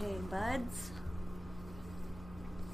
Okay, buds.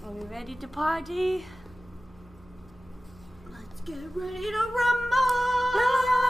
Are we ready to party? Let's get ready to rumble!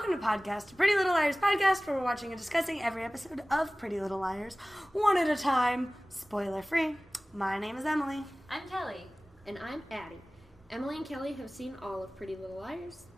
Welcome to Podcast, Pretty Little Liars podcast, where we're watching and discussing every episode of Pretty Little Liars, one at a time, spoiler free. My name is Emily. I'm Kelly, And I'm Addie. Emily and Kelly have seen all of Pretty Little Liars.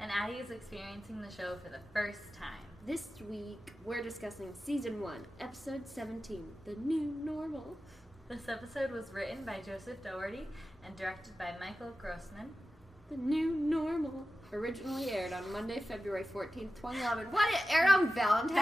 and Addie is experiencing the show for the first time. This week, we're discussing Season 1, Episode 17, The New Normal. This episode was written by Joseph Dougherty and directed by Michael Grossman. The New Normal. Originally aired on Monday, February 14th, 2011. What? It aired on Valentine's, Day?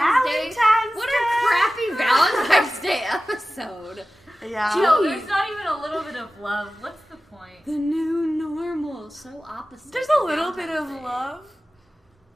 Valentine's What a crappy Valentine's Day episode. Yeah. No, there's not even a little bit of love. What's the point? The New Normal. So opposite. There's a little bit of Day. love.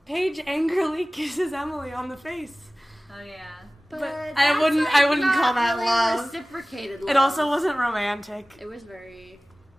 Paige angrily kisses Emily on the face. Oh yeah. But, But I wouldn't- like, I wouldn't not call that really love. Reciprocated love. It also wasn't romantic. It was very.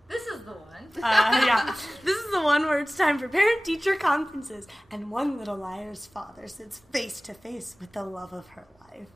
This is the one. Uh, yeah. This is the one where it's time for parent teacher conferences, and one little liar's father sits face to face with the love of her life.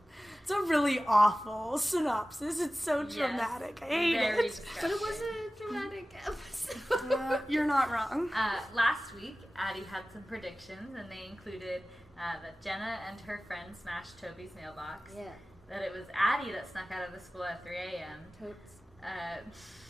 It's a really awful synopsis. It's so Yes. dramatic. I hate Very it. But it disgusting. was a dramatic episode. Uh, you're not wrong. Uh, last week, Addie had some predictions, and they included uh, that Jenna and her friend smashed Toby's mailbox. yeah, That it was Addie that snuck out of the school at 3 a.m. totes. Uh,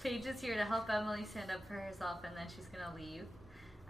Paige is here to help Emily stand up for herself, and then she's gonna leave.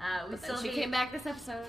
Uh, we But still she hate, came back this episode.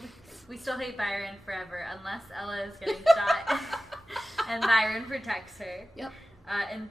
We still hate Byron forever, unless Ella is getting shot, and Byron protects her. Yep. Uh, and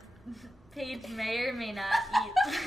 Paige may or may not eat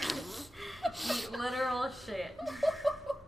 eat literal shit.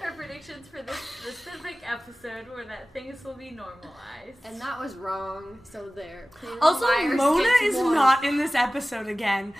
Her predictions for this specific episode were that things will be normalized. And that was wrong. So there. Also, Mona is one. not in this episode again.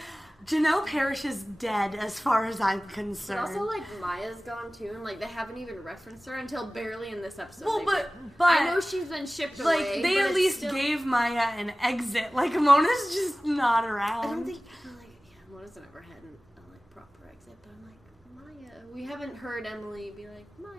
Janel Parrish is dead, as far as I'm But concerned. also, like Maya's gone too, and like they haven't even referenced her until barely in this episode. well, but did. but I know she's been shipped like away. they but at least still- gave Maya an exit. Like Mona's just not around. I don't think like yeah, Mona's never had an, a like proper exit, but I'm like Maya. We haven't heard Emily be like Maya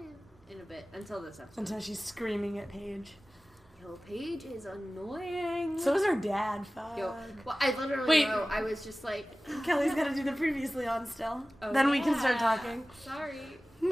in a bit until this episode. until she's screaming at Paige. Yo, Paige is annoying. So is her dad. Fuck. Yo, well, I literally Wait. wrote. I was just like, Kelly's got to do the previously on still. Oh, then we can start talking. Sorry.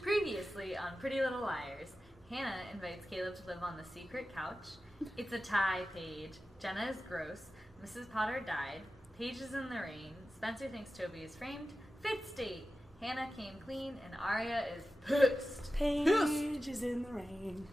Previously on Pretty Little Liars, Hannah invites Caleb to live on the secret couch. It's a tie page. Jenna is gross. Mrs. Potter died. Paige is in the rain. Spencer thinks Toby is framed. Fifth State. Hannah came clean and Aria is pissed. Paige is in the rain.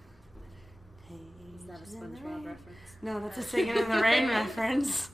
Is that a Paige is in the SpongeBob rain. reference? No, that's a singing in the rain reference.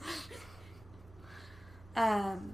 Um,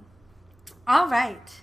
all right.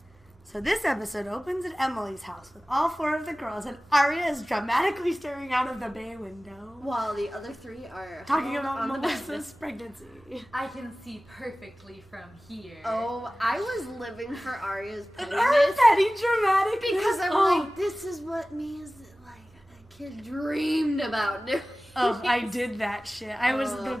So this episode opens at Emily's house with all four of the girls, and Aria is dramatically staring out of the bay window, While the other three are talking about on the. Melissa's pregnancy. I can see perfectly from here. Oh, I was living for Aria's And pettiness her petty dramatic because I'm oh. like, this is what me as like a kid dreamed about doing. Oh, I did that shit. I was the Oh.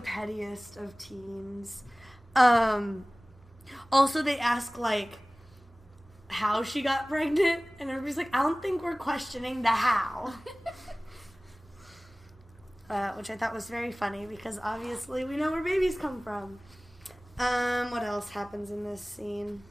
pettiest of teens. Um also they ask like how she got pregnant and everybody's like, I don't think we're questioning the how. Uh, which I thought was very funny because obviously we know where babies come from. Um, what else happens in this scene?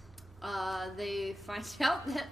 uh, they find out that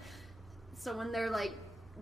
so when they're like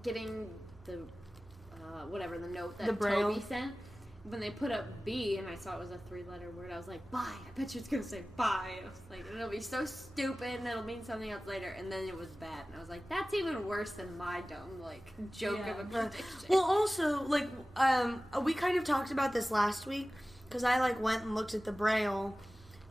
getting the uh, whatever the note that The braille. Toby sent, when they put up B and I saw it was a three letter word, I was like, bye. I bet you it's gonna say bye. I was like, it'll be so stupid and it'll mean something else later. And then it was bad, and I was like, that's even worse than my dumb like joke Yeah. of a prediction. Well, also, like, um, we kind of talked about this last week because I like went and looked at the braille,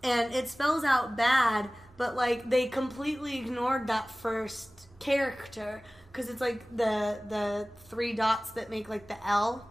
and it spells out bad, but like they completely ignored that first character because it's like the the three dots that make like the L,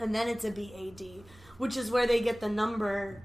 and then it's a B A D, which is where they get the number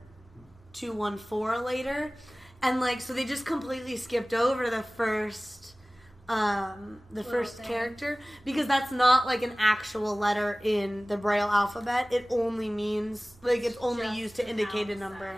two one four later, and like so they just completely skipped over the first. Um, the Little first thing. character because that's not like an actual letter in the braille alphabet it only means like it's only Just used to indicate a number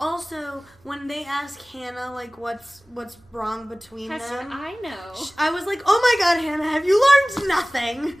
also when they ask hannah like what's what's wrong between them I know. i was like oh my god hannah have you learned nothing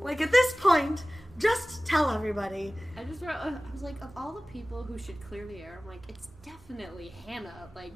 like at this point just tell everybody I just wrote, uh, I was like, of all the people who should clear the air, I'm like, it's definitely Hannah. Like,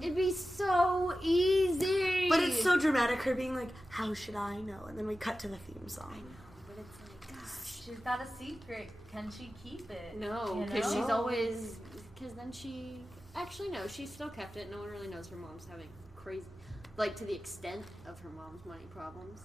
it'd be so easy. but it's so dramatic her being like how should i know and then we cut to the theme I song know, but it's like, gosh. She's got a secret. Can she keep it? No, You because know? she's always. Because then she. Actually, no, she still kept it. No one really knows her mom's having crazy. Like, to the extent of her mom's money problems.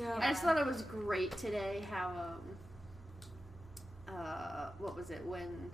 Yeah I just thought it was great today how, um. Uh, what was it? When.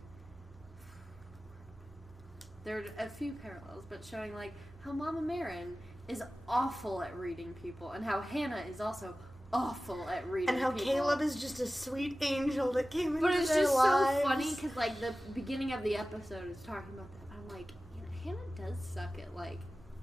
There are a few parallels, but showing, like, how Mama Marin is awful at reading people, and how Hannah is also awful at reading people. and how people. caleb is just a sweet angel that came into But it's their just lives. so funny because like the beginning of the episode is talking about that. I'm like, you know, Hannah does suck at like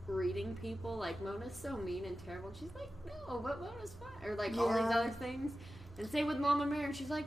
reading people. Like Mona's so mean and terrible. And she's like, no, but Mona's fine, or like all these other things. And same with Mama Mary. She's like,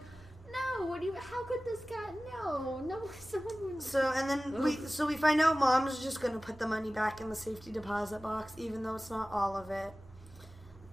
no, what do you? How could this guy? No, no, someone would. So and then we so we find out mom's just gonna put the money back in the safety deposit box, even though it's not all of it.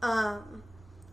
Um,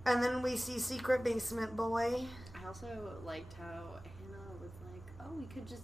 and then we see secret basement boy. I also liked how Hannah was like, oh, we could just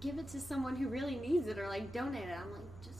give it to someone who really needs it, or like donate it. I'm like, just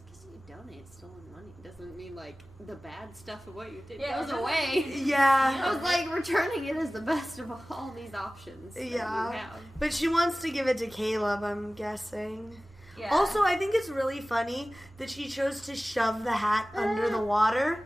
donate stolen money doesn't mean like the bad stuff of what you did Yeah, it goes doesn't- away. Yeah, I was like, returning it is the best of all these options. that Yeah. You have. but she wants to give it to Caleb. I'm guessing. Yeah. Also, I think it's really funny that she chose to shove the hat ah. under the water.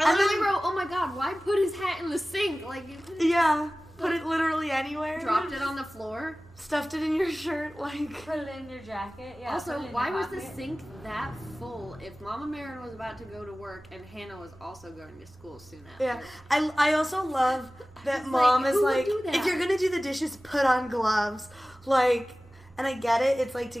I And literally then- wrote, "Oh my god, why put his hat in the sink? Like, Yeah, put it literally anywhere. dropped it on the floor." Stuffed it in your shirt, like. put it in your jacket. Yeah. also, put it in why was the sink that full if Mama Marin was about to go to work and Hannah was also going to school soon after? Yeah, I, I also love that mom like, is like, if you're gonna do the dishes, put on gloves. Like, and I get it, it's like to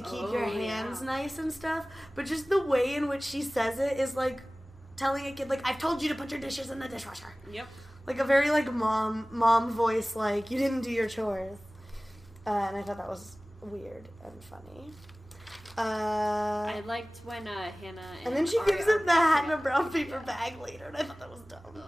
keep your Oh, hands yeah. nice and stuff, but just the way in which she says it is like telling a kid, like, I've told you to put your dishes in the dishwasher. Yep. Like a very like mom mom voice, like you didn't do your chores. Uh, and I thought that was weird and funny. Uh, I liked when uh, Hannah and, and then she gives him the hat in a brown paper Yeah. bag later, and I thought that was dumb.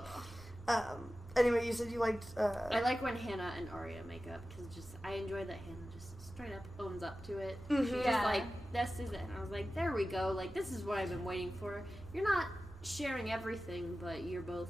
Um. Anyway, you said you liked. Uh, I like when Hannah and Aria make up because just I enjoy that Hannah just straight up owns up to it. Mhm. She's Yeah. just like, this is it. And I was like, there we go. Like, this is what I've been waiting for. You're not sharing everything, but you're both.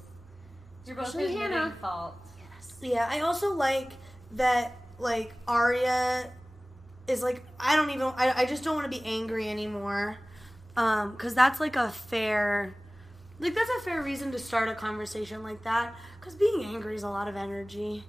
You're both Especially admitting Hannah. fault. Yes. Yeah, I also like that. Like Aria is like I don't even. I, I just don't want to be angry anymore. Um, because that's like a fair. Like that's a fair reason to start a conversation like that. Because being angry is a lot of energy.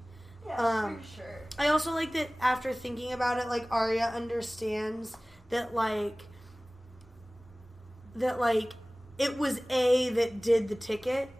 Yeah, Um, for sure. I also like that after thinking about it, like Aria understands that like that like it was A that did the ticket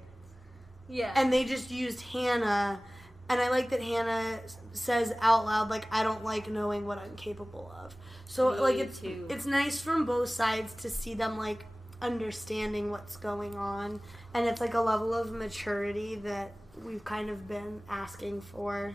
Yeah. and they just used Hannah and I like that Hannah says out loud like I don't like knowing what I'm capable of. So Me like it's too. it's nice from both sides to see them like understanding what's going on and it's like a level of maturity that we've kind of been asking for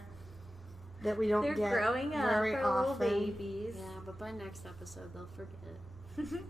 that we don't They're get growing up. very They're often. little babies. Yeah, but by next episode they'll forget.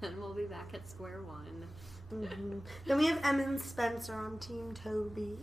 then we'll be back at square one. Mhm. Then we have Emmon Spencer on Team Toby,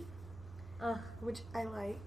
Ugh. which I like.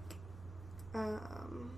Um,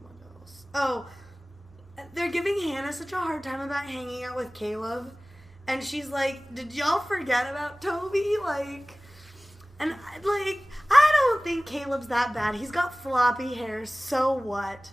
what else? Oh, they're giving Hannah such a hard time about hanging out with Caleb, and she's like, "Did y'all forget about Toby?" Like, and I- like I don't think Caleb's that bad. He's got floppy hair. So what?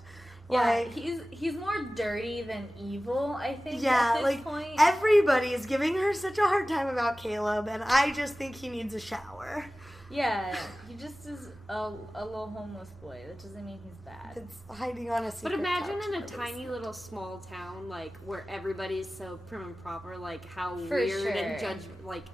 Yeah, Like, he's he's more dirty than evil. I think. yeah, at this like point. everybody is giving her such a hard time about Caleb, and I just think he needs a shower. yeah, he just is a, a little homeless boy. That doesn't mean he's bad. It's hiding on a secret But imagine couch in a in the tiny little small town, like where everybody's so prim and proper, like how For weird and sure. judge, like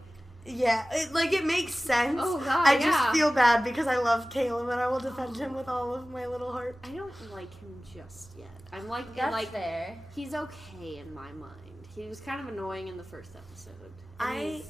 Yeah, it, like it makes sense. Oh, God, I just yeah. feel bad because I love Caleb and I will defend him with all of my little heart. I don't like him just yet. I'm like, That's like fair. he's okay in my mind. He was kind of annoying in the first episode. I- he's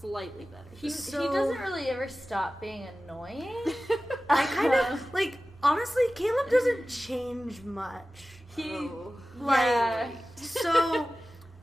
slightly better. He, So- he doesn't really ever stop being annoying. I kind of like honestly, Caleb doesn't change much. He, Oh. Like Yeah. so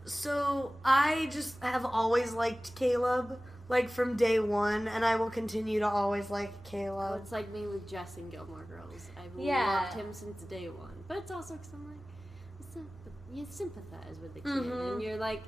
so I just have always liked Caleb like from day 1 and I will continue to always like Well, Caleb. it's like me with Jess and Gilmore Girls. I've Yeah. loved him since day one. But it's also because I'm like, sympath- you sympathize with the kid, Mhm. and you're like,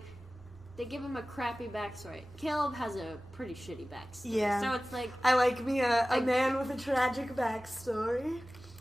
they give him a crappy backstory. Caleb has a pretty shitty backstory. Yeah. So it's like, I like me a, a Like- man with a tragic backstory.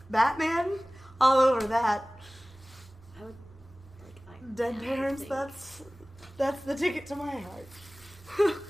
Batman all over that. I would, like, I Dead parents, that's that's the ticket to my heart.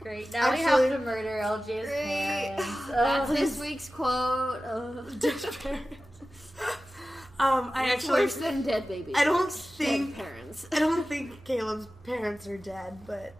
great. Now we have to murder LJ's Great. parents. That's Oh. this week's quote. Oh. Dead parents. Um, I It's actually worse than dead babies. I don't Dead think parents. I don't think Caleb's parents are dead, but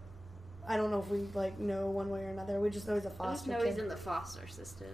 I don't know if we like know one way or another. We just know he's a I just foster know kid. he's in the foster system.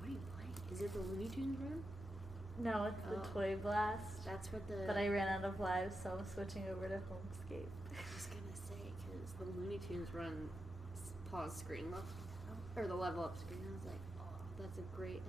What are you playing? Is it the Looney Tunes room? No, it's the Oh. Toy Blast. That's what the. But I ran out of lives, so I'm switching over to Homescape. I was gonna say because the Looney Tunes run pause screen level or the level up screen. I was like, oh, that's a great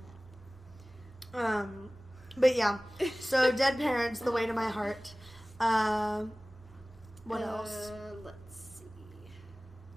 app. Um, but yeah. So dead parents, the way to my heart. Um, what Uh, else? Let's see.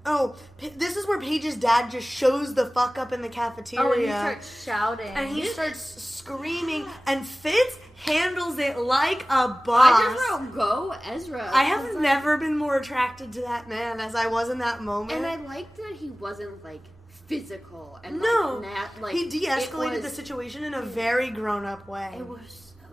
Oh, this is where Paige's dad just shows the fuck up in the cafeteria. Oh, and he starts shouting. and he starts screaming, and Fitz handles it like a boss. I just wrote go Ezra. I have like- never been more attracted to that man as I was in that moment. and I liked that he wasn't like physical and No. like, nat- like he de-escalated it the situation in a very grown-up way. It was so,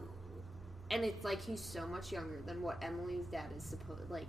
and it's like he's so much younger than what Emily's dad is supposed like.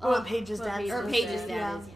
What oh, Paige's dad or. Paige's dad, is. Yeah.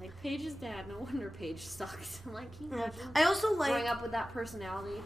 Like Paige's dad. No wonder Paige sucks. I'm like, can you Yeah. I also like growing up with that personality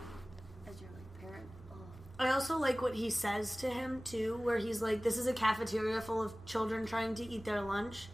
as your like parent. Oh. I also like what he says to him too, where he's like, "This is a cafeteria full of children trying to eat their lunch.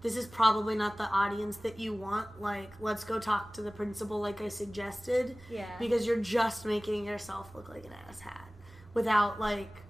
This is probably not the audience that you want. Like, let's go talk to the principal, like I suggested, yeah. because you're just making yourself look like an asshat without like,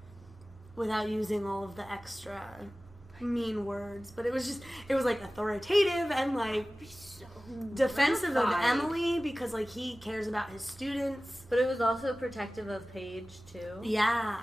without using all of the extra mean words. But it was just, it was like authoritative and like so defensive of. Emily because like he cares about his students. But it was also protective of Paige too. Yeah.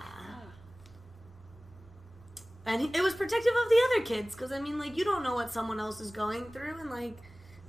And he, it was protective of the other kids because I mean, like, you don't know what someone else is going through, and like,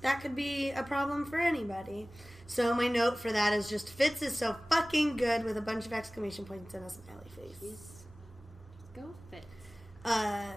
that could be a problem for anybody. So my note for that is just Fitz is so fucking good with a bunch of exclamation points and a smiley face. He's go fit. Uh,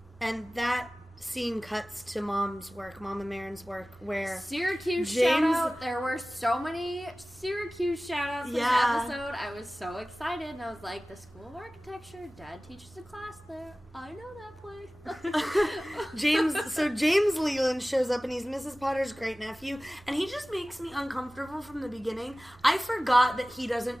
and that scene cuts to mom's work, Mom and Marin's work, where Syracuse James- shout out. There were so many Syracuse shout outs Yeah. this episode. I was so excited and I was like, the School of Architecture, Dad teaches a class there. I know that place. James, so James Leland shows up and he's Mrs. Potter's great nephew, and he just makes me uncomfortable from the beginning. I forgot that he doesn't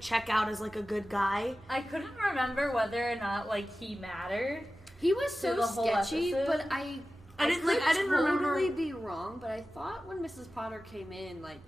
check out as like a good guy. I couldn't remember whether or not like he mattered. He was so Through the whole sketchy, episode? but I I didn't like I didn't totally remember. be wrong, but I thought when Mrs. Potter came in, like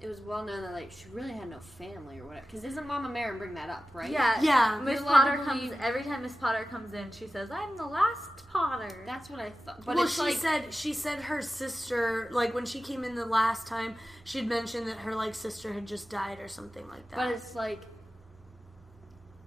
it was well known that like she really had no family or whatever. Because isn't Mama Marin bring that up, right? Yeah. Yeah. Miss Potter comes believe- every time Miss Potter comes in, she says, "I'm the last Potter." That's what I thought. But well, it's she like, said she said her sister like when she came in the last time she'd mentioned that her like sister had just died or something like that. but it's like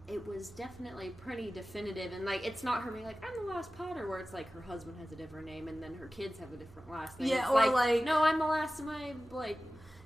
it was definitely pretty definitive, and like it's not her being like I'm the last Potter, where it's like her husband has a different name and then her kids have a different last name. Yeah, It's or, like- no, I'm the last of my like.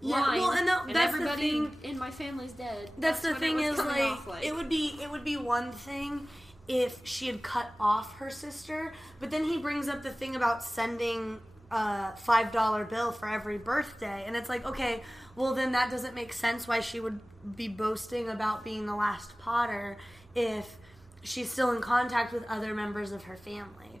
Yeah, line, well, and that- that's the everybody thing- in my family's dead. That's, the thing is coming like, it would be it would be one thing if she had cut off her sister. But then he brings up the thing about sending a five dollar bill for every birthday, and it's like, okay, well then that doesn't make sense why she would be boasting about being the last Potter if she's still in contact with other members of her family.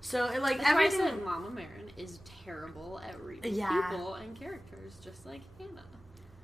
So it like That's why I everything. said Mama Marin is terrible at reading Yeah. people and characters, just like Hannah.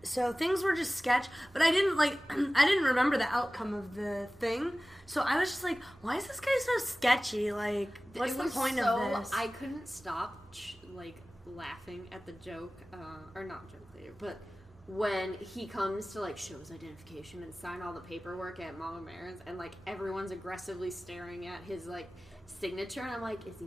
so things were just sketch but i didn't like i didn't remember the outcome of the thing so i was just like why is this guy so sketchy like what's the point so, of this I couldn't stop ch- like laughing at the joke, uh, or not joke later, but when he comes to like show his identification and sign all the paperwork at Mama Marin's, and like everyone's aggressively staring at his like signature, and I'm like, is he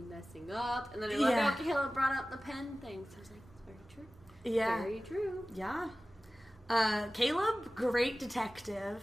messing up? And then I love Yeah. how Caleb brought up the pen thing. So I was like, it's very true. yeah Very true. yeah uh caleb great detective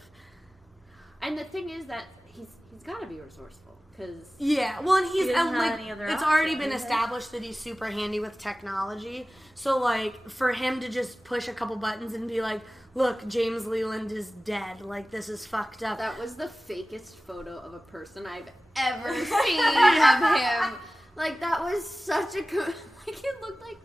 And the thing is that he's he's got to be resourceful because yeah well and he's He and, like any other it's already been established that he's super handy with technology. So like for him to just push a couple buttons and be like look james leland is dead. Like this is fucked up. That was the fakest photo of a person I've ever seen of him. Like that was such a co- like it looked like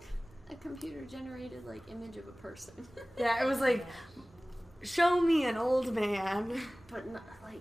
a computer generated like image of a person, yeah it was like show me an old man but not, like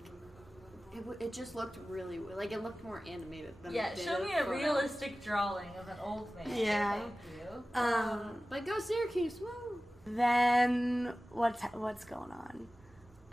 it, w- it just looked really w- like it looked more animated than Yeah, it did show me a photo. realistic drawing of an old man. Yeah. Thank you. um But go Syracuse, woo! Then what's what's going on?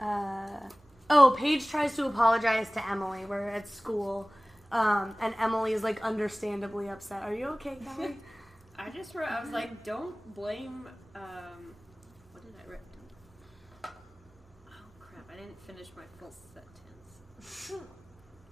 Uh, oh, Paige tries to apologize to Emily. We're at school, um, and Emily is like understandably upset. Are you okay, Kelly? I just wrote. I was like, don't blame. Um, what did I write? Don't, oh crap! I didn't finish my full sentence.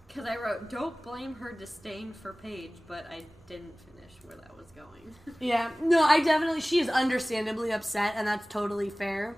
Because I wrote, don't blame her disdain for Paige, but I didn't finish where that was going. yeah. No, I definitely. She is understandably upset, and that's totally fair.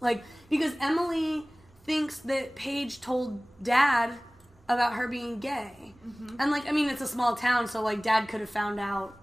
Like because Emily thinks that Paige told Dad about her being gay, mm-hmm. and like I mean it's a small town, so like Dad could have found out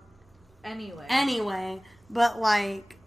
Anyway. anyway. But like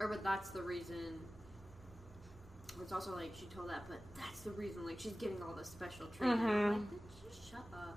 or, but that's the reason. It's also like she told that, but that's the reason. Like she's getting all this special treatment. I'm Mhm. like, just shut up.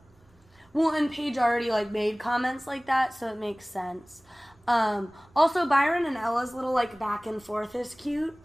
Well, and Paige already like made comments like that, so it makes sense. Um, also, Byron and Ella's little like back and forth is cute,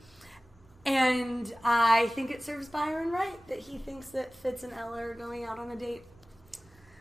and I think it serves Byron right that he thinks that Fitz and Ella are going out on a date.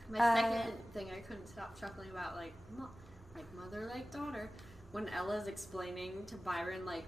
My Uh, second thing I couldn't stop chuckling about, like, mo- like mother, like daughter, when Ella's explaining to Byron, like,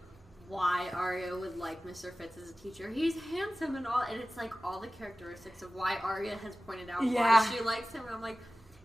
why Aria would like Mr. Fitz as a teacher. He's handsome and all, and it's like all the characteristics of why Aria has pointed out Yeah. why she likes him. And I'm like,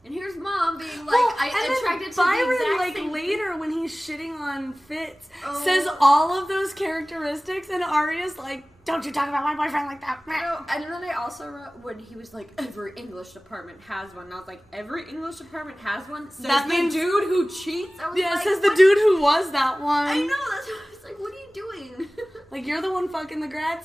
and here's mom being like, Well, I and then attracted to Byron, the exact like same later when he's shitting on Fitz, Oh. says all of those characteristics, and Aria's like, "Don't you talk about my boyfriend like that." No, and then I also wrote when he was like, every English department has one. And I was like, every English department has one. Says That the means- dude who cheats. Yeah, like, says the what? dude who was that one. I know. That's what I was like. What are you doing? Like you're the one fucking the grad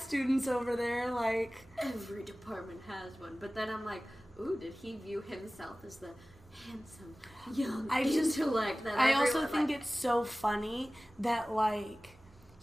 students over there. Like, every department has one. But then I'm like, ooh, did he view himself as the handsome young I just- intellect? That I also everyone, think like, it's so funny that like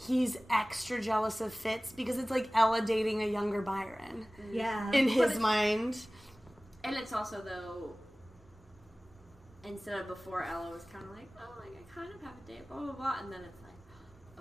he's extra jealous of Fitz because it's like Ella dating a younger Byron mm-hmm. Yeah. in his mind. and it's also though. Instead of before, Ella was kind of like, oh, like I kind of have a date, blah blah blah, and then it's like,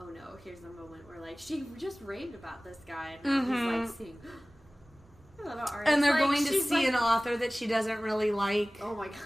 oh no, here's the moment where like she just raved about this guy, and now Mhm. he's like seeing. Little And they're like- going to see like, an author that she doesn't really like. Oh my god.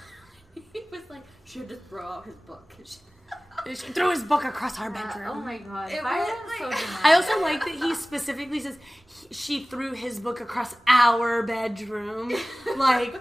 he was like, should just throw out his book. She threw his book across our bedroom. oh my god. It Byron's was, like- dramatic. I also like that he specifically says he, she threw his book across our bedroom. like,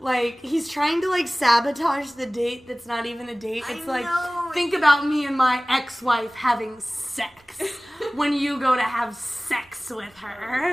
like he's trying to like sabotage the date that's not even a date. I It's like know. think about me and my ex-wife having sex when you go to have sex with her.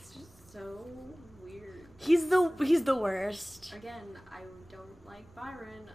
It's just so weird. He's the he's the worst. Again, I don't like Byron,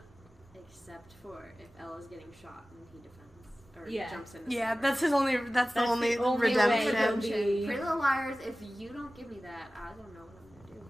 except for if Ella's getting shot and he defends or Yeah. jumps in. to Yeah, save her. that's his only that's, the That's the only, only way redemption. to redemption. Pretty Little Liars. If you don't give me that, I don't know what I'm gonna do.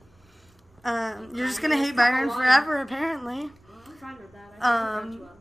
Um, you're just gonna hate Byron forever, apparently. Well, I'm fine with that. I Um, well.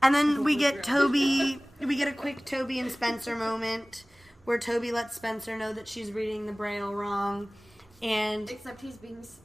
And then we get Toby. We get a quick Toby and Spencer moment where Toby lets Spencer know that she's reading the Braille wrong, and Except he's being he's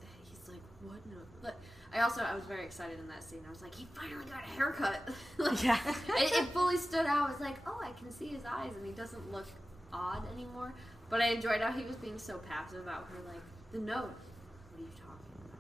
like, what? No. But I also I was very excited in that scene. I was like, he finally got a haircut. like, Yeah. it, it fully stood out. I was like, oh, I can see his eyes, and he doesn't look odd anymore. But I enjoyed how he was being so passive about her, like the note. What are you talking about?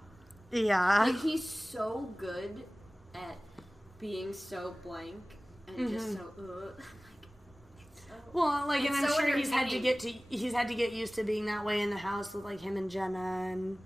Yeah. Like he's so good at being so blank and just Mhm. so ugh. Like, so, Well, like, and It's I'm so sure he's had to get to he's had to get used to being that way in the house with like him and Jenna and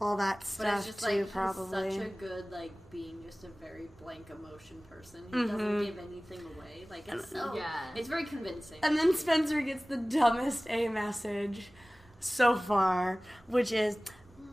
all that but stuff it's just too. like probably. he's such a good like being just a very blank emotion person. He Mhm. doesn't give anything away. Like it's so Yeah. it's very convincing. and then Spencer gets the dumbest A message so far, which is,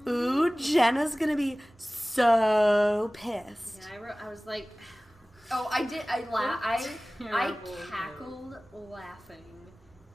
"Ooh, Jenna's gonna be so pissed." Yeah, I wrote. I was like, oh, I did. I la- I I Terrible cackled laughing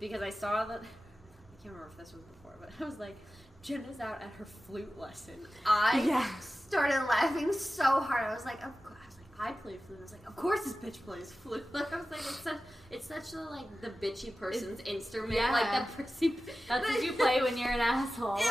because I saw that. I can't remember if this was before, but I was like, Jenna's out at her flute lesson. I Yeah. started laughing so hard. I was like, of course. I like, I play flute. I was like, of course this bitch plays flute. Like I was like, it's such, it's such a like the bitchy person's instrument. yeah. Like the prissy. That's what you play when you're an asshole.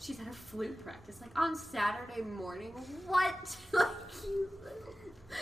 She's at her flute practice, like on Saturday morning. What? like you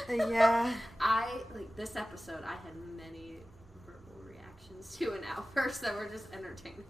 yeah. I like this episode. I had many verbal reactions to an outburst that were just entertaining.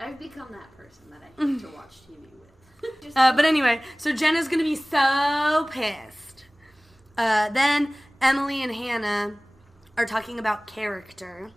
I've become that person that I hate to watch TV with. Uh, but anyway, so Jenna's gonna be so pissed. Uh, then Emily and Hannah are talking about character,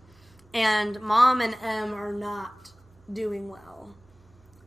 and Mom and Em are not doing well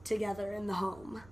together in the home.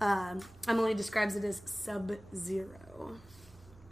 Um, Emily describes it as sub zero.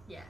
yes.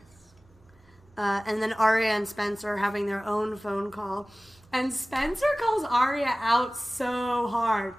Uh, and then Aria and Spencer are having their own phone call. And Spencer calls Aria out so hard.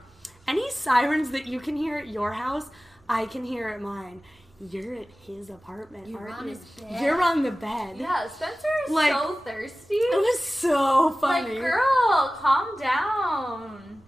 Any sirens that you can hear at your house, I can hear at mine. You're at his apartment, You're aren't on you? his bed. You're on the bed. Yeah, Spencer is Like- so thirsty. It was so funny. Like, girl, calm down.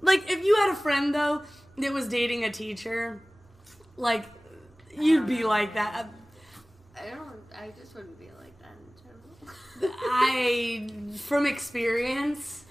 Like, if you had a friend, though, that was dating a teacher, like, you'd be like that. I don't. I just wouldn't be like that in general. I, from experience,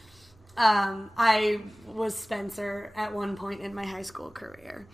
um, I was Spencer at one point in my high school career.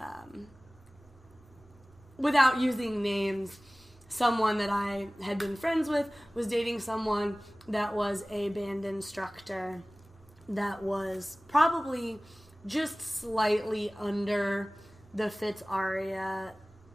Um, without using names, someone that I had been friends with was dating someone that was a band instructor that was probably just slightly under the Fitz Aria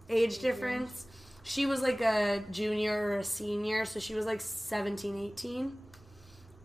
age difference. She was like a junior or a senior, so she was like 17, 18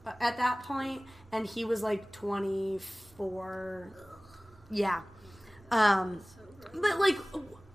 uh, at that point, and he was like 24. Yeah. Um, but like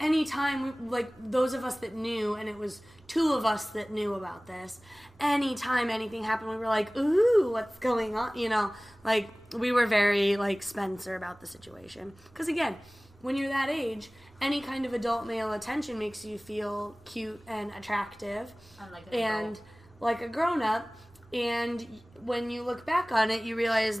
anytime like those of us that knew and it was two of us that knew about this anytime anything happened we were like ooh what's going on? You know like we were very like spencer about the situation. Because again when you're that age any kind of adult male attention makes you feel cute and attractive. Unlike an and like a grown up and when you look back on it you realize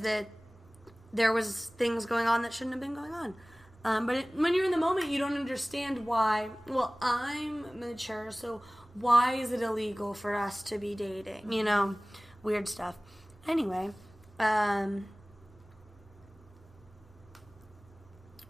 that there was things going on that shouldn't have been going on um, but it, when you're in the moment you don't understand why. Well i'm mature so why is it illegal for us to be dating? You know weird stuff. Anyway um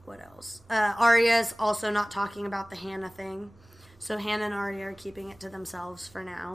what else? Uh, aria's also not talking about the hannah thing. So hannah and aria are keeping it to themselves for now.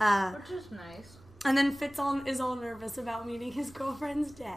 Uh, Which is nice. and then Fitz all, is all nervous about meeting his girlfriend's dad.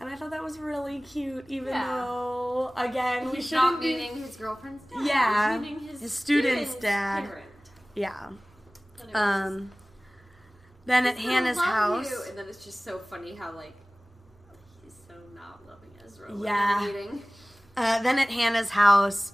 And I thought that was really cute, even Yeah. though, again, we He's shouldn't not be. meeting his girlfriend's dad. Yeah, his, his student's dad. Parent. Yeah. Um. Then at He's gonna Hannah's house. you. and then it's just so funny how like he's so not loving Ezra. Yeah. Uh, then at Hannah's house,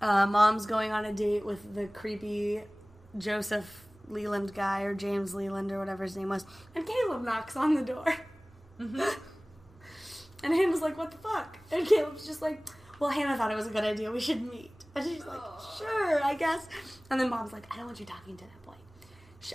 uh, mom's going on a date with the creepy Joseph Leland guy or James Leland or whatever his name was, and Caleb knocks on the door. Mm-hmm. And Hannah's like, "What the fuck?" And Caleb's just like, "Well, Hannah thought it was a good idea. We should meet." And she's like, "Sure, I guess." And then mom's like, "I don't want you talking to that boy."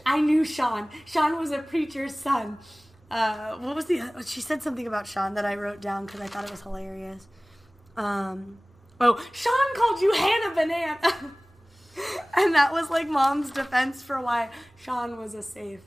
I knew Sean. Sean was a preacher's son. Uh, what was the? She said something about Sean that I wrote down because I thought it was hilarious. Um, oh, Sean called you Hannah Banana, and that was like mom's defense for why Sean was a safe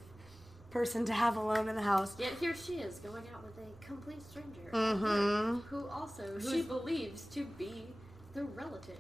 person to have alone in the house. Yet here she is going out complete stranger. Mm-hmm. Who also Who's- she believes to be the relative.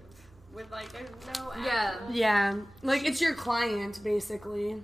With like there's no Yeah. actual- Yeah, like it's your client basically.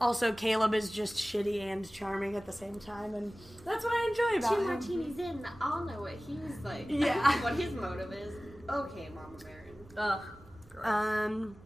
Also, Caleb is just shitty and charming at the same time, and that's what I enjoy about Two him. martinis in, I'll know what he's like. Yeah. what his motive is. Okay, Mama Marin. Ugh. gross. Um.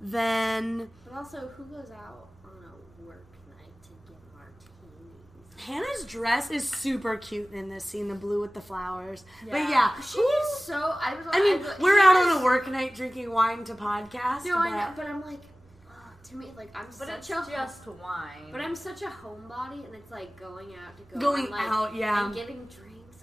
Then But also, who goes out on a work night to get martinis? Hannah's dress is super cute in this scene, the blue with the flowers. But Yeah. yeah, She is so. I was. I mean, was- we're she out is- on a work night drinking wine to podcast. No, I know, but- but I'm like, uh, to me, like I'm but such it's a just wine. But I'm such a homebody, and it's like going out to go Going on, like, out, yeah. and getting drinks.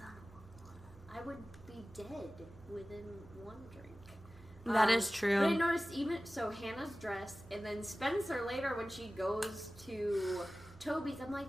On, I would be dead within one drink. That That is is true. But I noticed even so, Hannah's dress, and then Spencer later when she goes to Toby's, I'm like.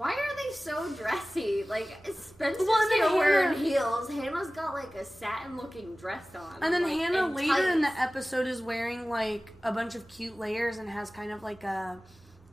Why are they so dressy? Like Spencer's Well, still wearing Hannah- heels. Hannah's got like a satin-looking dress on, And then like, Hannah and later in the episode is wearing like a bunch of cute layers and has kind of like a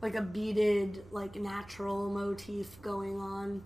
like a beaded like natural motif going on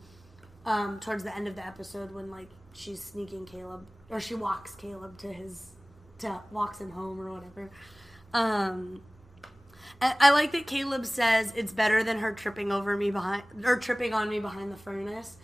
um, towards the end of the episode when like she's sneaking Caleb or she walks Caleb to his to walks him home or whatever. Um, I, I like that Caleb says it's better than her tripping over me behind or tripping on me behind the furnace.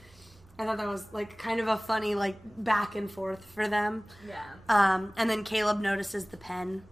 I thought that was like kind of a funny like back and forth for them. yeah. Um, and then Caleb notices the pen,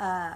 uh,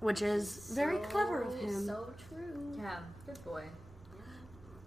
which is very clever of him. So true. Yeah. Good boy.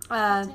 uh,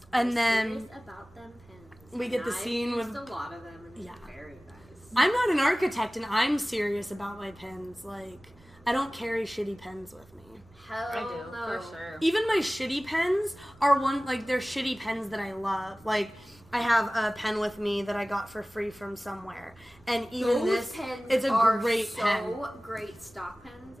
and then about them pens. we get the I've scene used with- a lot of them. And Yeah. yeah, very nice. I'm not an architect, and I'm serious about my pens. Like, I don't carry shitty pens with me. Hell I do no. for sure. Even my shitty pens are one like they're shitty pens that I love. Like. I have a pen with me that I got for free from somewhere, and even Those this, pens it's a are great so pen. great stock pens,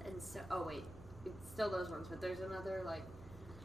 and so oh wait, it's still those ones, but there's another like,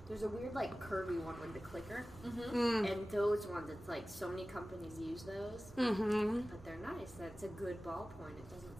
there's a weird like curvy one with the clicker, Mm-hmm. Mm. and those ones, it's like so many companies use those, Mm-hmm. but they're nice. That's a good ballpoint. It doesn't skip.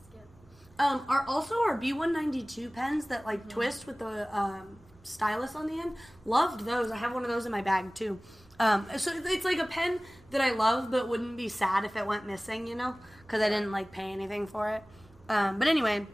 Um, are also our B192 pens that like twist with the um, stylus on the end. Loved those. I have one of those in my bag too. Um, so it's like a pen that I love, but wouldn't be sad if it went missing, you know, because I didn't like pay anything for it. Um, but anyway,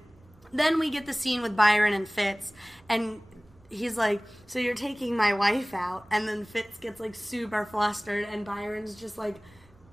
then we get the scene with Byron and Fitz, and he's like, "So you're taking my wife out?" And then Fitz gets like super flustered, and Byron's just like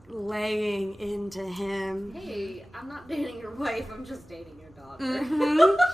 laying into him. Hey, I'm not dating your wife. I'm just dating your daughter. Mhm.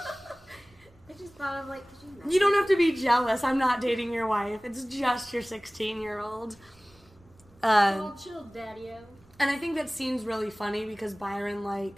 I just thought of like, could you? You don't have to be jealous. I'm not dating your wife. It's just your 16 year old. Uh, Oh, chill, daddy-o. and I think that scene's really funny because Byron like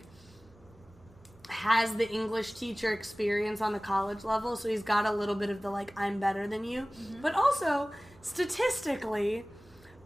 has the English teacher experience on the college level, so he's got a little bit of the like I'm better than you. But also statistically,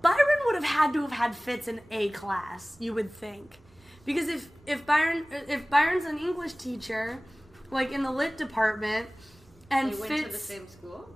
Byron would have had to have had Fitz in A class. You would think, because if if Byron if Byron's an English teacher, like in the lit department, and They went Fitz to the same school.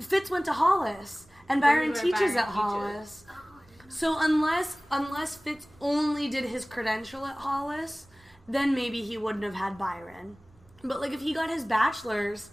Fitz went to Hollis, and Byron teaches Byron at teaches. Hollis. Oh, I didn't know. So unless unless Fitz only did his credential at Hollis, then maybe he wouldn't have had Byron. But like if he got his bachelor's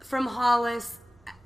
from Hollis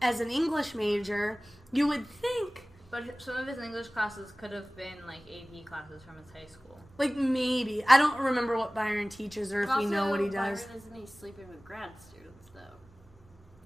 as an English major, you would think But some of his English classes could have been like AP classes from his high school. like maybe I don't remember what Byron teaches or if we know what he does. Byron isn't he sleeping with grad students though?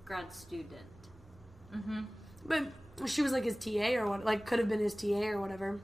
Grad student. Mm-hmm. But she was like his TA or what? Like could have been his TA or whatever.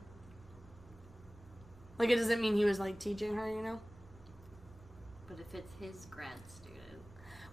Like it doesn't mean he was like teaching her, you know. But if it's his grad student,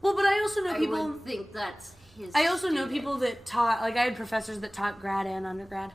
Well, but I also know I people. would think that's his. I also know people that taught, like I had professors that taught grad and undergrad.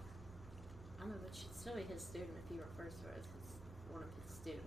I don't know, but she'd still be his student if he refers to her as his, one of his students.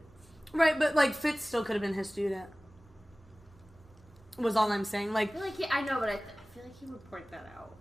Right, but like Fitz still could have been his student. Was all I'm saying. I Like, feel like he, I know, but I, th- I feel like he would point that out.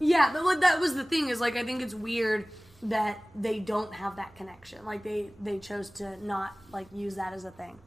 yeah, but what that was the thing is like I think it's weird that they don't have that connection. Like they they chose to not like use that as a thing.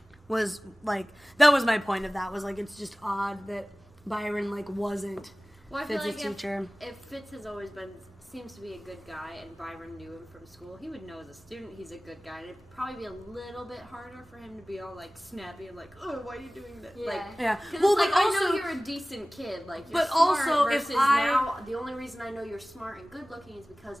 Was like that was my point of that was like it's just odd that Byron like wasn't Well, Fitz's like teacher. if Fitz has always been seems to be a good guy, and Byron knew him from school. He would know as a student he's a good guy. And it'd probably be a little bit harder for him to be all like snappy and like, oh, why are you doing that? Yeah. Like, Yeah. Well, like but I know you're a decent kid, like you're But also, if I- now the only reason I know you're smart and good looking is because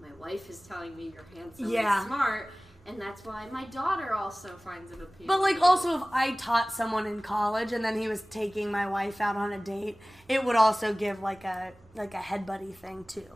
my wife is telling me you're handsome Yeah. and smart, and that's why my daughter also finds it appealing. but like also if I taught someone in college and then he was taking my wife out on a date, it would also give like a like a head buddy thing too.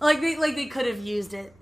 Like they like they could have used it.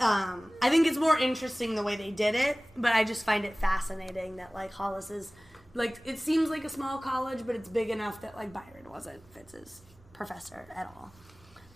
Um, I think it's more interesting the way they did it, but I just find it fascinating that like Hollis is like it seems like a small college, but it's big enough that like Byron wasn't Fitz's professor at all.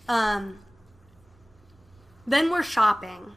Um, then we're shopping,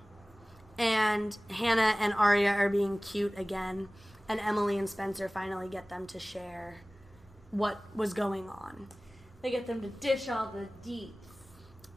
and Hannah and Aria are being cute again, and Emily and Spencer finally get them to share what was going on. They get them to dish all the deets.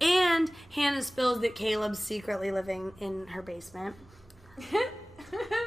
And Hannah spills that Caleb's secretly living in her basement.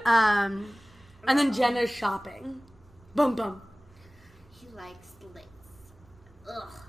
Um, and then Jenna's shopping. Bum bum. he likes lace. Ugh.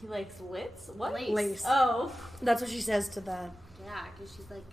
he likes lits? What? Lace. Lace. Oh. That's what she says to the. Yeah, because she's like,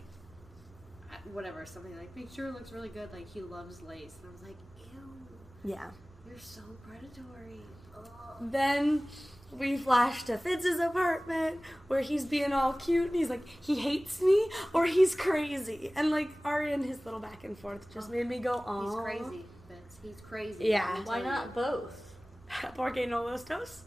whatever, something like, make sure it looks really good. Like, he loves lace. And I was like, ew, Yeah. you're so predatory. Ugh. Then we flash to Fitz's apartment where he's being all cute and he's like, he hates me or he's crazy. And like Aria and his little back and forth just made me go, oh. He's crazy, Vince. He's crazy. Yeah. Why not you. both? Porque no los dos.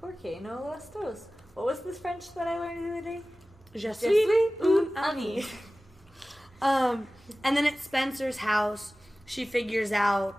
Porque no los dos. What was this French that I learned the other day? Je Je suis suis un un ami. ami. Um, and then at Spencer's house, she figures out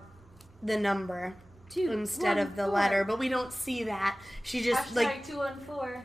the number Two, instead one, of the four. letter, but we don't see that. She just Hashtag like 214.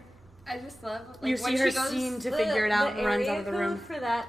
I just love like, you see her she goes, seem to figure it out and runs out of the room. for that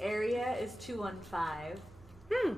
area is 215. Hmm.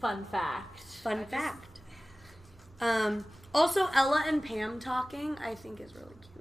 Fun fact. Fun I just- fact. Um, also, Ella and Pam talking, I think is really cute.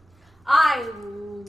I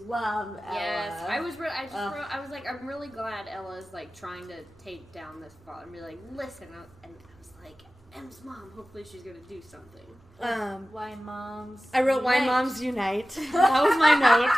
love Ella. Yes, I was. Re- I just. Wrote, I was like, I'm really glad Ella's like trying to take down this father and be like, listen. And I was like, Em's mom. Hopefully, she's gonna do something. Um, Wine moms. I wrote "Why Moms Unite." that was my note.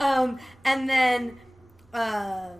Um, and then, uh,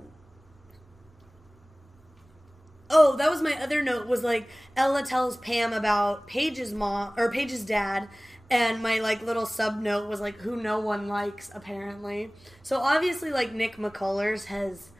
oh, that was my other note. Was like Ella tells Pam about Paige's mom or Paige's dad, and my like little sub note was like who no one likes apparently. So obviously, like Nick McCullers has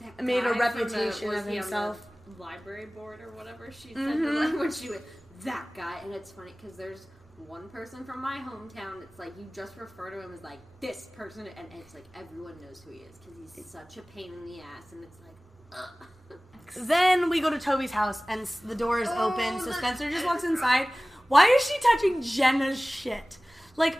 That Made a reputation was of the himself. library board or whatever she said Mhm. to when she went that guy, and it's funny because there's one person from my hometown. It's like you just refer to him as like this person, and it's like everyone knows who he is because he's such a pain in the ass, and it's like. Ugh. Then we go to Toby's house and the door is Oh, open, so Spencer just walks inside. Why is she touching Jenna's shit? Like,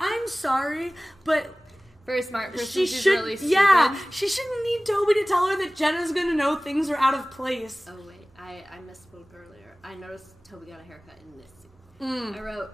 I'm sorry, but Very smart person. she should. really yeah, she shouldn't need Toby to tell her that Jenna's gonna know things are out of place. Oh wait, I I misspoke earlier. I noticed Toby got a haircut in this scene. I Mm. wrote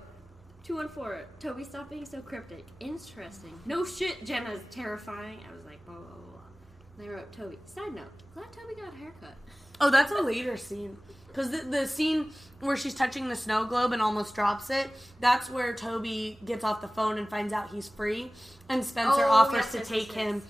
two one four. Toby, stop being so cryptic. Interesting. No shit, Jenna's terrifying. I was like, blah blah blah. blah. And I wrote Toby. Side note, glad Toby got a haircut. Oh, that's a later scene. Because the, the scene where she's touching the snow globe and almost drops it, that's where Toby gets off the phone and finds out he's free. And Spencer Oh, offers yes, to yes, take yes, him.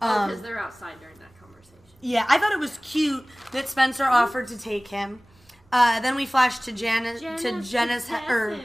Oh, because Um, they're outside during that conversation. Yeah, I thought it was cute that Spencer offered to take him. Uh, then we flash to Jana, to Jenna's ha-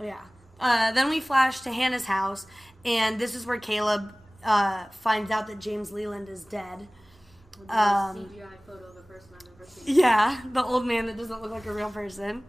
yeah. Uh, then we flash to Hannah's house, and this is where Caleb uh, finds out that James Leland is dead. Um, CGI photo of a person I've never seen. Yeah, the old man that doesn't look like a real person.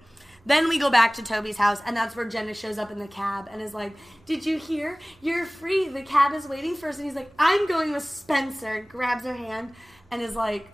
Then we go back to Toby's house, and that's where Jenna shows up in the cab and is like, "Did you hear? You're free. The cab is waiting for us." And he's like, "I'm going with Spencer." Grabs her hand and is like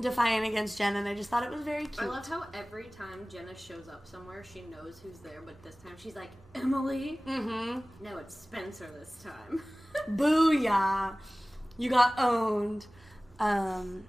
defiant against Jenna, and I just thought it was very cute. I love how every time Jenna shows up somewhere, she knows who's there, but this time she's like, Emily? mm-hmm. No, it's Spencer this time. Booyah! You got owned. Um,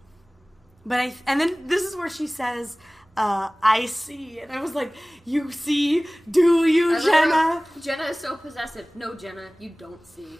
but I and then this is where she says, uh, "I see," and I was like, "You see? Do you, I Jenna?" wrote, Jenna is so possessive. No, Jenna, you don't see.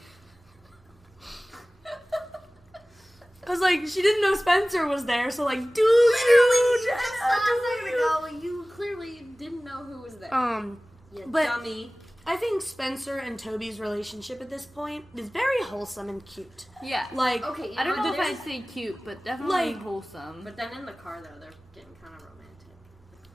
I was like, she didn't know Spencer was there, so like, do you, Jenna? Do you? ago, you clearly didn't know who was there. Um, you but- dummy. I think Spencer and Toby's relationship at this point is very wholesome and cute. Yeah. Like, Okay, I don't know if I'd say cute, but definitely Like- wholesome. But then in the car though, they're getting kind of romantic.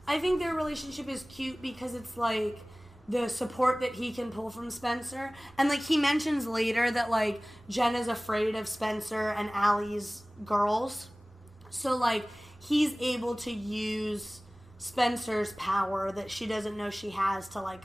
I think their relationship is cute because it's like the support that he can pull from Spencer. And like he mentions later that like Jen is afraid of Spencer and Ali's girls. So like he's able to use Spencer's power that she doesn't know she has to like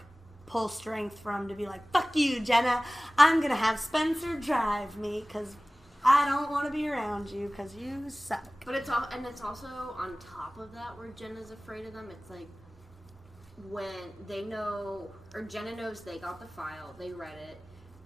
pull strength from to be like, fuck you, Jenna. I'm going to have Spencer drive me because I don't want to be around you because you suck. But it's all, and it's also on top of that where Jenna's afraid of them. It's like when they know, or Jenna knows they got the file, they read it,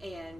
and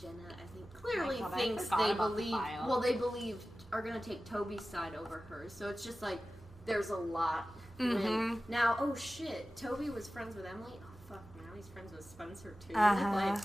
Jenna, I think, clearly God, I thinks they about the believe. Well, they believe are gonna take Toby's side over hers. So it's just like there's a lot. when- Mhm. now, oh shit, Toby was friends with Emily. Oh fuck, now he's friends with Spencer too. Uh-huh. Like,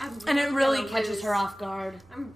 I'm And it really catches lose- her off guard. I'm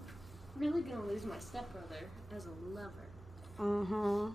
really gonna lose my stepbrother as a lover. Mm-hmm.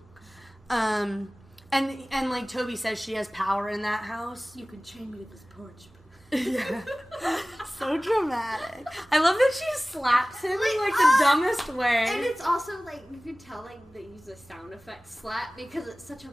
Um, and and like Toby says, she has power in that house. You can chain me to this porch. yeah. so dramatic. I love that she slaps him in like the dumbest way. And it's also like you could tell like they use a sound effect slap because it's such a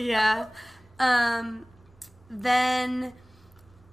Yeah. Um, then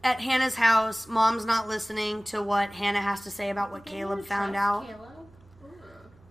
at Hannah's house, mom's not listening to what Hannah has to say about what Caleb found out. Caleb?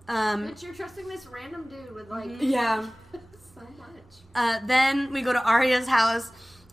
Um, But you're trusting this random dude with like yeah. so much. Uh, then we go to Aria's house,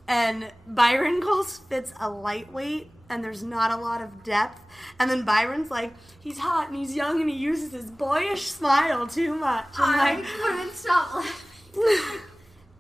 and Byron calls Fitz a lightweight, and there's not a lot of depth. And then Byron's like, he's hot and he's young and he uses his boyish smile too much. I'm I like, couldn't stop laughing.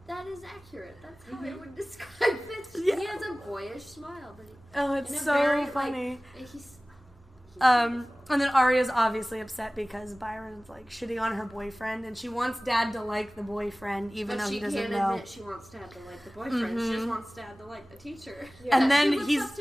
that is accurate. That's how I would describe Fitz. Yeah. He has a boyish smile, but he, oh, it's so very, funny. Like, he's, he's Um, and then Aria's obviously upset because Byron's like shitting on her boyfriend, and she wants Dad to like the boyfriend, even but though she he doesn't can't know. admit she wants Dad to like the boyfriend. She just Mhm. wants Dad to like the teacher. And then she he's-.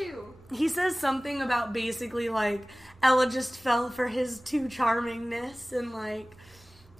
He says something about basically like Ella just fell for his too charmingness, and like,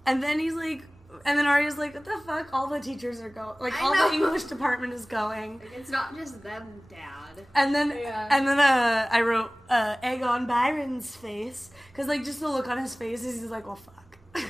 and then he's like, and then Aria's like, what the fuck? All the teachers are going, like I all know. the English department is going. Like, it's not just them, Dad. And then, Yeah. and then, uh, I wrote uh, egg on Byron's face because, like, just the look on his face is he's like, well, fuck.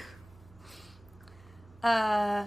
uh,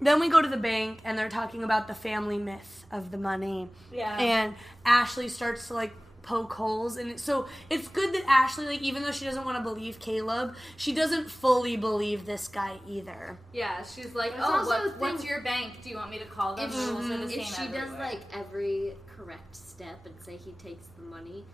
then we go to the bank and they're talking about the family myth of the money, yeah. and Ashley starts to like poke holes in it. So it's good that Ashley, like, even though she doesn't want to believe Caleb, she doesn't fully believe this guy either. yeah, she's like, But it's oh, what, thing- what's your bank? Do you want me to call them? If The rules are the If same she does like every correct step and say he takes the money,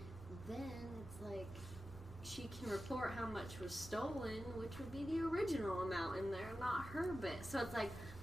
then it's like she can report how much was stolen, which would be the original amount in there, not her bit. So it's like there's I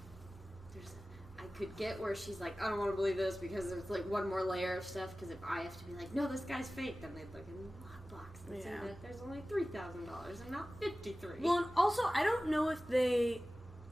could get where she's like, I don't want to believe this because there's like one more layer of stuff. Because if I have to be like, no, this guy's fake, then they'd look in the box and see Yeah. that there's only three thousand dollars and not fifty three. Well, and also, I don't know if they,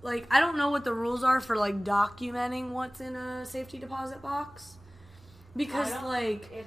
like, I don't know what the rules are for, like, documenting what's in a safety deposit box. Because, like, If,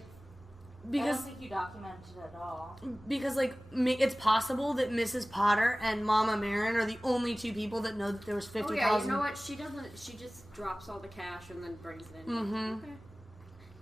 I because don't think you documented it at all. because like it's possible that Mrs. Potter and Mama Marin are the only two people that know that there was Oh fifty yeah, thousand. you know what? She doesn't. She just drops all the cash and then brings it in. Mm-hmm. Okay.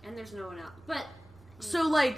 And there's no one else. But So like,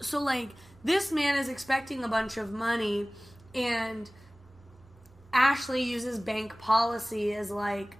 so like, this man is expecting a bunch of money, and Ashley uses bank policy as like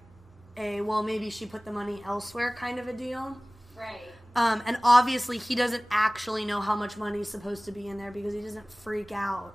a well, maybe she put the money elsewhere kind of a deal. Right. Um, and obviously, he doesn't actually know how much money is supposed to be in there because he doesn't freak out.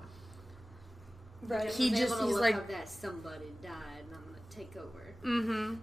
Right. He just- he's like- that somebody died and I'm gonna take over. Mm-hmm.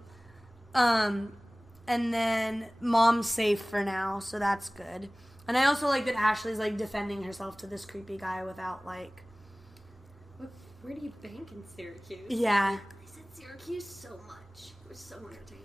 Um, and then mom's safe for now, so that's good. And I also like that Ashley's like defending herself to this creepy guy without like, What, where do you bank in Syracuse? yeah, I said Syracuse so much. It was so entertaining.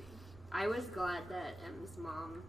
I was glad that Em's mom.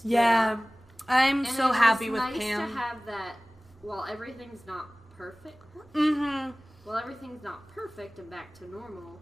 Stood yeah. up. I'm And so it was happy with nice Pam. to have that. While everything's not perfect, mm-hmm. well, everything's not perfect and back to normal.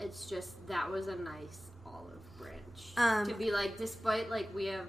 It's just that was a nice olive branch Um, to be like, despite like we have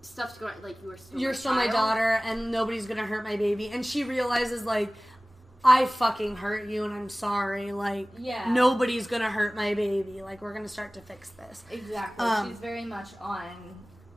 stuff's going like you are still You're my still my daughter, and nobody's gonna hurt my baby. And she realizes like, I fucking hurt you and I'm sorry. Like, Yeah. nobody's gonna hurt my baby. Like, we're gonna start to fix this. Exactly. Um, She's very much on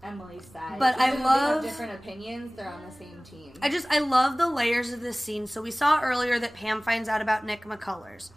Emily's side. But I Even though love- they have different opinions. They're on the same team. I just I love the layers of this scene. So we saw earlier that Pam finds out about Nick McCullers.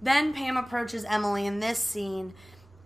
Then Pam approaches Emily in this scene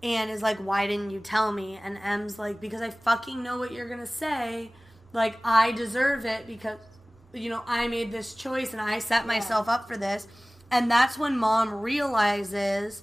and is like, "Why didn't you tell me?" And Em's like, "Because I fucking know what you're gonna say. Like I deserve it because you know I made this choice and I set myself up for this." And that's when Mom realizes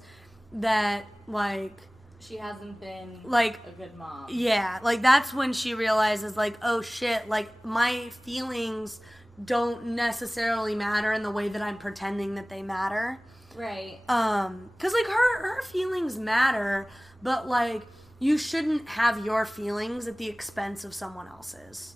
that like she hasn't been like a good mom. yeah, like that's when she realizes, like, oh shit, like my feelings don't necessarily matter in the way that I'm pretending that they matter. Right. Um, cause like her her feelings matter, but like you shouldn't have your feelings at the expense of someone else's.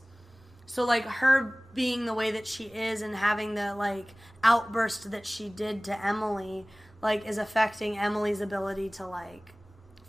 So like her being the way that she is and having the like outburst that she did to Emily, like is affecting Emily's ability to like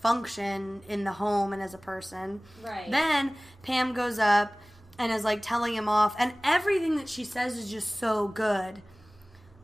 function in the home and as a person. Right. Then Pam goes up and is like telling him off, and everything that she says is just so good.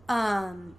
Um,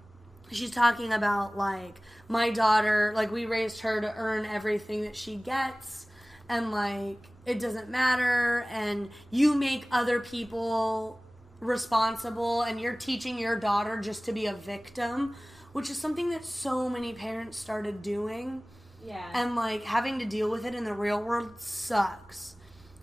she's talking about like my daughter, like we raised her to earn everything that she gets, and like it doesn't matter, and you make other people responsible, and you're teaching your daughter just to be a victim, which is something that so many parents started doing yeah. and like having to deal with it in the real world sucks.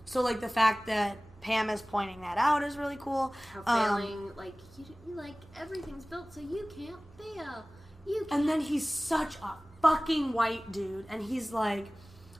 So like the fact that Pam is pointing that out is really cool. How Um, failing, like you, you like everything's built so you can't fail. You can't. and then he's such a fucking white dude, and he's like,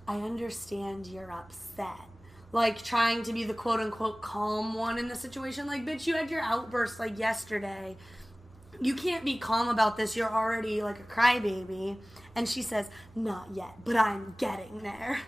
"I understand you're upset." Like trying to be the quote unquote calm one in the situation. Like, bitch, you had your outburst like yesterday. You can't be calm about this. You're already like a crybaby. And she says, "Not yet, but I'm getting there."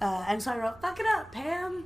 Uh, and so I wrote, "Fuck it up, Pam."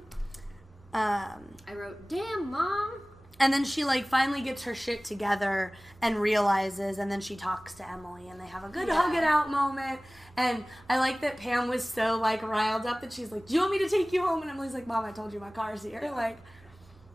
Um, I wrote, "Damn, mom." And then she like finally gets her shit together and realizes, and then she talks to Emily, and they have a good Yeah. hug it out moment. And I like that Pam was so like riled up that she's like, "Do you want me to take you home?" And Emily's like, "Mom, I told you my car's here." Like,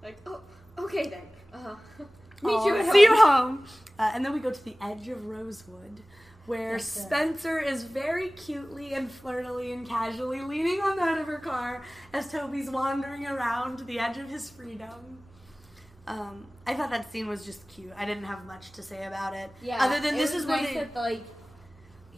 Like, oh, okay then. Uh, meet "Aw, you at see you home. home. Uh, and then we go to the edge of Rosewood, where That's. Spencer is very cutely and flirtily and casually leaning on the hood of her car as Toby's wandering around the edge of his freedom. Um, I thought that scene was just cute. I didn't have much to say about it. yeah. Other than this is where nice they, that like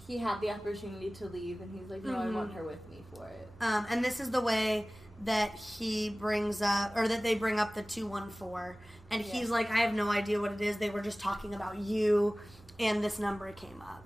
he had the opportunity to leave, and he's like, "No, I Mhm. want her with me for it." um, and this is the way that he brings up, or that they bring up the two one four, and Yeah. he's like, I have no idea what it is. They were just talking about you, and this number came up.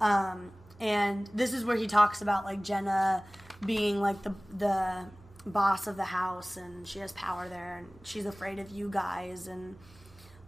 Um, and this is where he talks about like Jenna being like the the boss of the house, and she has power there, and she's afraid of you guys, and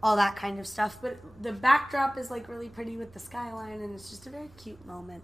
all that kind of stuff. But the backdrop is like really pretty with the skyline, and it's just a very cute moment.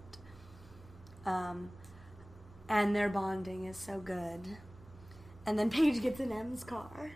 Um, and their bonding is so good. And then Paige gets in Em's car.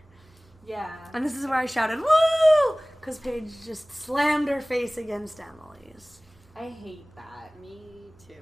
Yeah. And this is where I shouted, woo! Because Paige just slammed her face against Emily's. I hate that. Me too.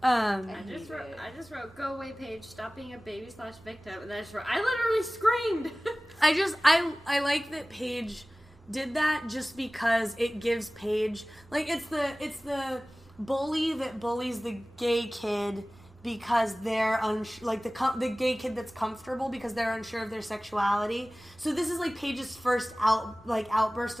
Um, I I just wrote, it. I just wrote, "Go away, Paige. Stop being a baby slash victim." And then I just wrote, I literally screamed. I just I I like that Paige did that just because it gives Paige like it's the it's the bully that bullies the gay kid because they're uns- like the com- the gay kid that's comfortable because they're unsure of their sexuality. So this is like Paige's first out like outburst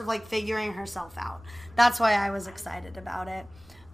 of like figuring herself out. That's why I was excited about it.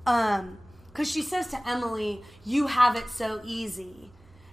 Um cuz she says to Emily, "You have it so easy."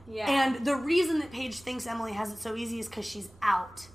Yeah. And the reason that Paige thinks Emily has it so easy is because she's out.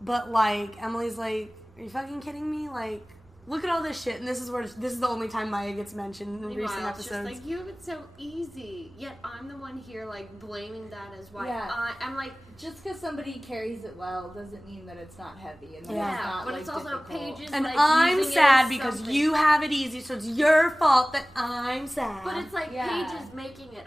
But like Emily's like, are you fucking kidding me? Like, look at all this shit. And this is where this is the only time Maya gets mentioned in recent episodes. it's just like you have it so easy. Yet I'm the one here, like blaming that as why Yeah. I, I'm like, just because somebody carries it well doesn't mean that it's not heavy and that Yeah. it's not but like it's also difficult. pages. and like, I'm using it sad as because something. you have it easy, so it's your fault that I'm sad. But it's like Yeah. Paige is making it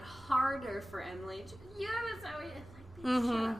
harder for Emily. You have it so easy. It's like, bitch, Mhm.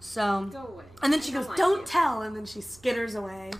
so Go away. And then I she don't goes, like "Don't you." tell," and then she skitters away.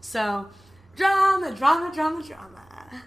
So, drama, drama, drama, drama.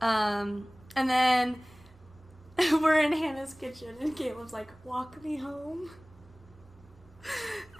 Um, and then we're in Hannah's kitchen, and Caleb's like, "Walk me home."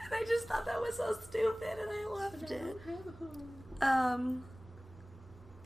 And I just thought that was so stupid and I loved it. Um,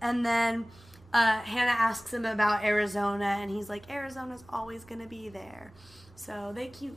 and then uh, Hannah asks him about Arizona, and he's like, Arizona's always to be there. So they cute.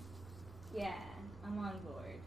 Yeah, I'm on board.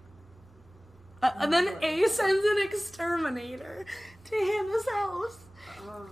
Uh, and then A sends an exterminator to Hannah's house.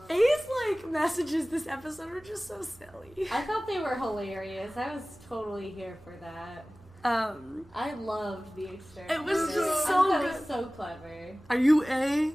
A's like messages this episode are just so silly. I thought they were hilarious. I was totally here for that. Um, I loved the exterminator. It was just so thought it good. was so clever. are you A?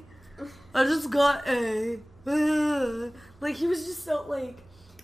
I just got A. Like he was just so like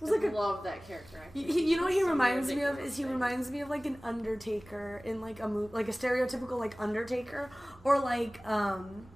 was I like a love that character. He, you know what he So reminds me of is he reminds me of like an Undertaker in like a movie, like a stereotypical like Undertaker, or like um,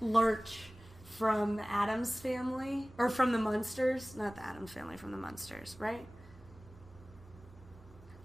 Lurch from Addams Family or from the Munsters, not the Addams Family, from the Munsters, right?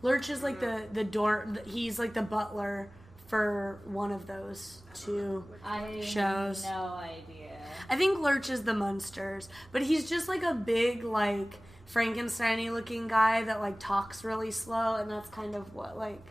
Lurch is like the the door. He's like the butler for one of those two. I Shows. have no idea. I think Lurch is the Munsters, but he's just like a big like Frankenstein looking guy that like talks really slow, and that's kind of what like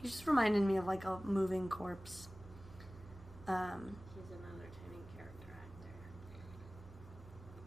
he just reminded me of like a moving corpse. Um, He's an entertaining character actor.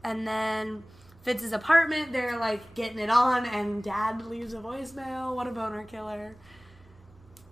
and then Fitz's apartment, they're like getting it on, and Dad leaves a voicemail. What a boner killer!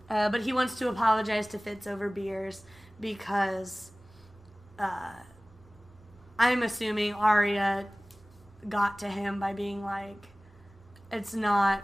Uh, but he wants to apologize to Fitz over beers because uh, I'm assuming Aria got to him by being like, it's not,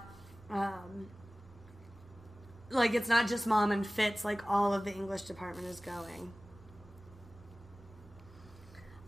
um, like it's not just mom and Fitz. Like all of the English department is going.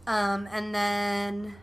Um, and then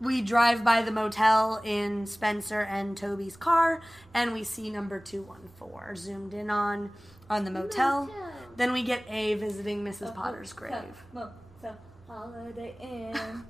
we drive by the motel in Spencer and Toby's car, and we see number two one four zoomed in on on the motel. Motel. Then we get A visiting Mrs. Oh, Potter's oh, grave. So, Holiday Inn.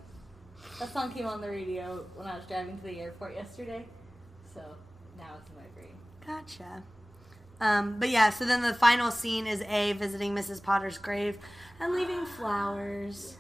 That song came on the radio when I was driving to the airport yesterday. So now it's in my brain. Gotcha. Um, but yeah, so then the final scene is A visiting Mrs. Potter's grave and leaving flowers.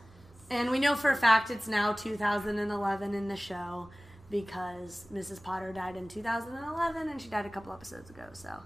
And we know for a fact it's now 2011 in the show because Mrs. Potter died in 2011 and she died a couple episodes ago. So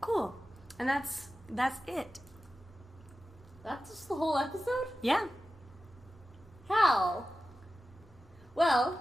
cool, and that's that's it. That's just the whole episode? Yeah. How? Well,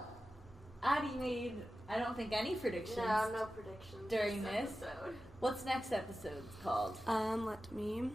Addie made, I don't think, any predictions. No, no predictions During this? episode. What's next episode called? Um, let me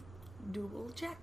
double check.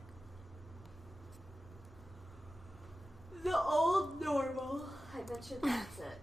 The old normal. I bet you that's it.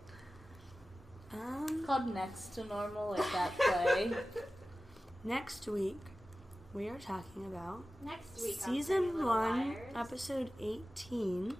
Um, called Next to Normal, like that play. next week we are talking about Next week, season Little one, Liars. episode eighteen,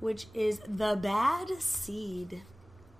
which is the bad seed.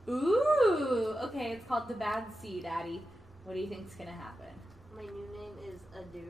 Ooh, okay, it's called The Bad Seed, Addie. What do you think's gonna happen? My new name is Adu.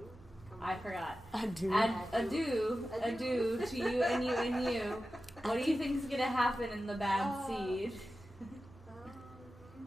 I on. forgot. I do. Ad, adieu, adieu to you and you and you. What do you think's gonna happen in The Bad Uh, Seed? Um,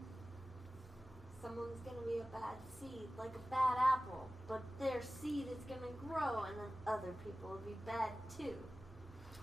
someone's gonna be a bad seed, like a bad apple, but their seed is gonna grow, and then other people will be bad too.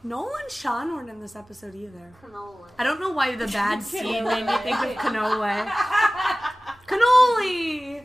Noel and Sean weren't in this episode either. Canola. I don't know why the bad seed made me think of cannoli. Cannoli.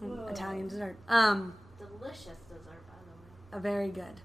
Whoa. Italian dessert. Um. Delicious dessert, by the way. Uh, very good.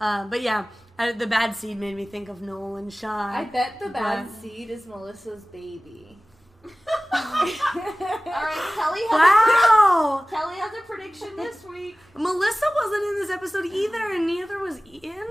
Um, but yeah, uh, the bad seed made me think of Noel and Sean. I bet The Bad But- Seed is Melissa's baby. All right, Kelly has, Wow! Kelly has a prediction this week. Melissa wasn't in this episode either, and neither was Ian.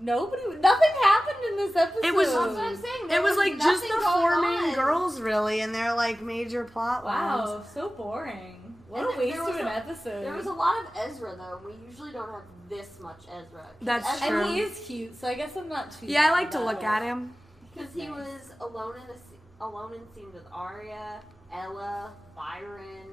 Nobody, nothing happened in this episode. It was- That's what I'm saying. It There was like just the four main girls, really, and their like major plot lines. Wow, so boring. What And a waste of an a- episode. There was a lot of Ezra though. We usually don't have this much Ezra. That's Ezra, true. and he is cute, so I guess I'm not too. Yeah, I like to look it. at him. Because he Nice. was alone in a alone in scenes with Aria, Ella, Byron.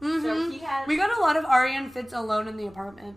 So hmm he had. We got a lot of Aria and Fitz alone in the apartment.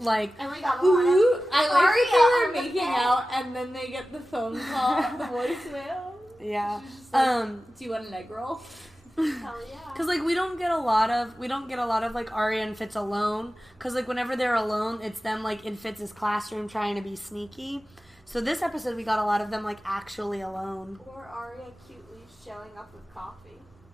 Like, and we got a lot of I like Aria that they were making bed. out, and then they get the phone call, the voicemail. yeah, like, um, Do you want an egg roll? Hell yeah. Cause like we don't get a lot of we don't get a lot of like Aria and Fitz alone. Cause like whenever they're alone, it's them like in Fitz's classroom trying to be sneaky. So this episode we got a lot of them like actually alone. Or Aria cutely showing up with coffee,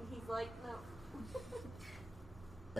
and he's like, no.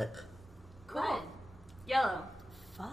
Cool. Red. Yellow. Fuck.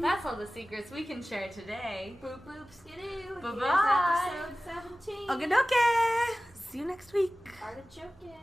That's all the secrets we can share today. Boop boop skidoo. Bye-bye. Episode 17. Okay, okay. See you next week. Artichoke.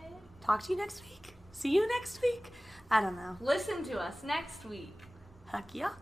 Talk to you next week. See you next week. I don't know. Listen to us next week. Heck yuck.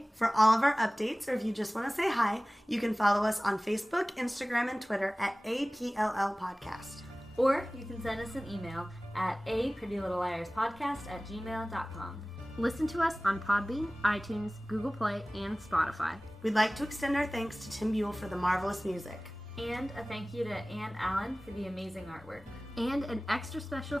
For all of our updates, or if you just want to say hi, you can follow us on Facebook, Instagram, and Twitter at APLL Podcast. Or you can send us an email at a pretty little liars podcast at gmail.com. Listen to us on Podbean, iTunes, Google Play, and Spotify. We'd like to extend our thanks to Tim Buell for the marvelous music. And a thank you to Ann Allen for the amazing artwork. And an extra special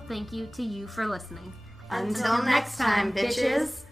thank you to you for listening. Until next time, bitches.